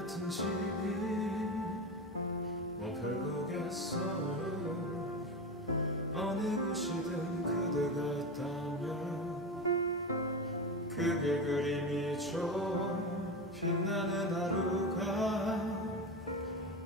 같은 집이 뭐 별거겠어요 어느 곳이든 그대가 있다면 그게 그림이죠 빛나는 하루가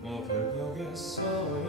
뭐 별거겠어요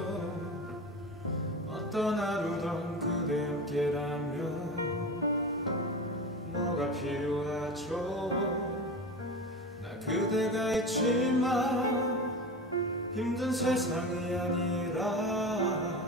어떤 하루든 그대 함께라면 뭐가 필요하죠? 나 그대가 있지만 힘든 세상이 아니라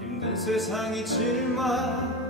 힘든 세상이지만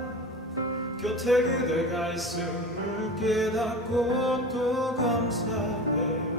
곁에 그대가 있음을 깨닫고 또 감사해요.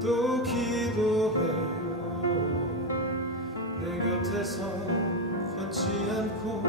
또 기도해요. 내 곁에서 걷지 않고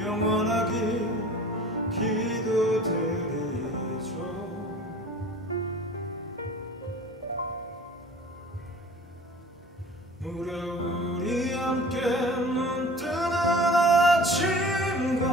영원하길 기도드리죠 아침과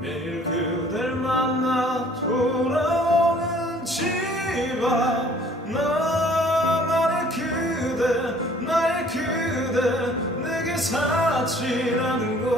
매일 그댈 만나 돌아오는 집안 나만의 그대 나의 그대 내게 사치라는 걸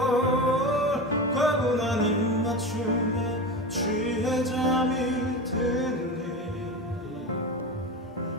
과분한 입맞춤에 취해 잠이 드니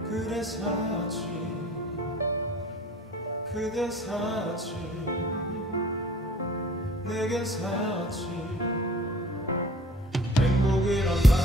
그래 사치 그대 사치 내겐 사치 행복이란 말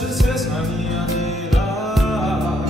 꽃은 세상이 아니라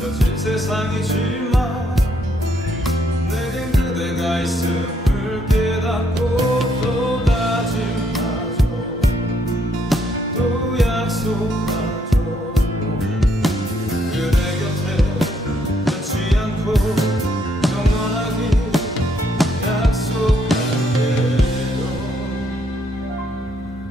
며칠 세상이 지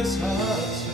그래 사치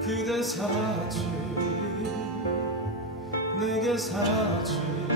그대 사치 내게 사치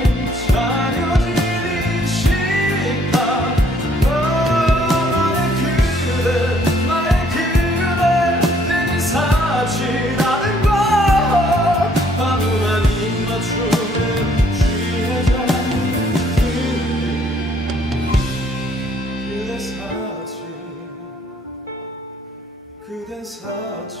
그댄 사치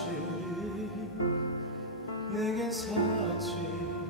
내겐 사치